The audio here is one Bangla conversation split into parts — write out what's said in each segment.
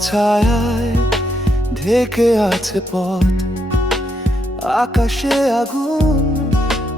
ছায়ায় ঢেকে আছে পথ। আকাশে আগুন,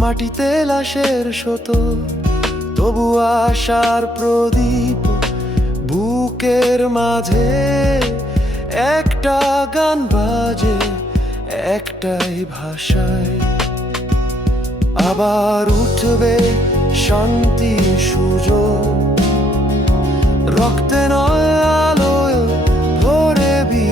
মাটিতে লাশের শত তবু আশার প্রদীপ বুকের মাঝে একটা গান বাজে, একটাই ভাষায়। আবার উঠবে শান্তি সুযোগ। রক্তে নয়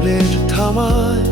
ফুলের থামায়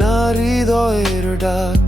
না হৃদয়ের ডাক।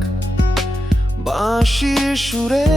বাঁশির সুরে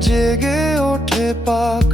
জেগে ওঠে পাখ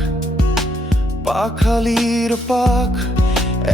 পাখালির পাখ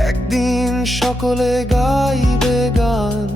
একদিন সকলে গাইবে গান।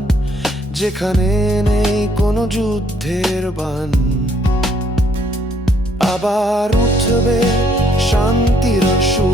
যেখানে নেই কোনো যুদ্ধের বান। আবার উঠবে শান্তির সূর্য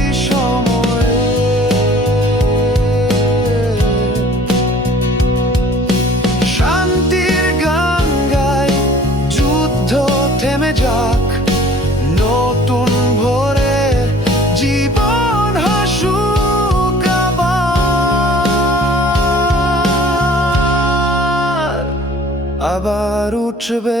আবার উঠবে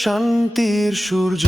শান্তির সূর্য।